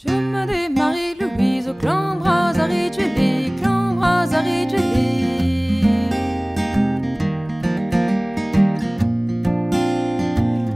Chemin des Marie-Louise au clan bras à ritueler, clan bras à.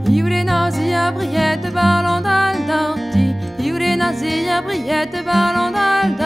Iure nazi a briette ballon dal darti, Iure nazi a briette ballon dal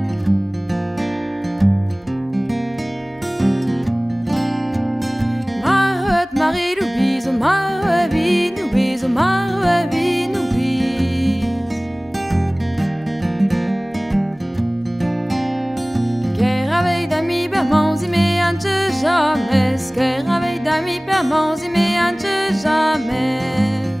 hipermanz ime an te jamez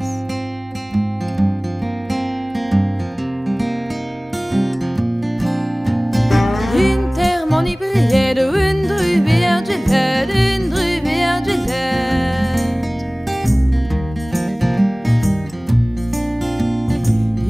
Un ter mon i bried un dru ver djelet, un dru ver djelet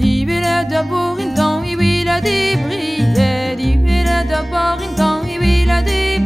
I vela da bor in tan, i vela de bried, i vela da bor in tan, i vela de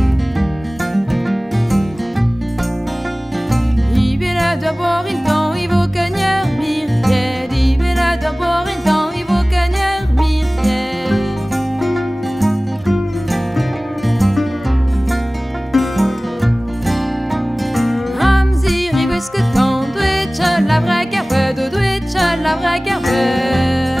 Gerber.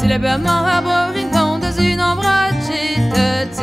Till ett början har bror inte ont, det syns om bra cheatet.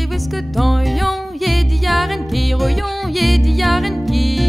skriveske tanyon, ye di yaren kir, oyon, ye di yaren kir.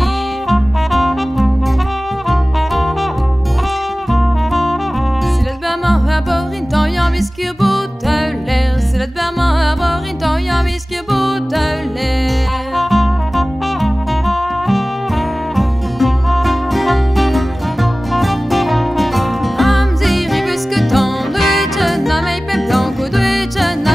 Silas bama ha borin tanyon, meskur bo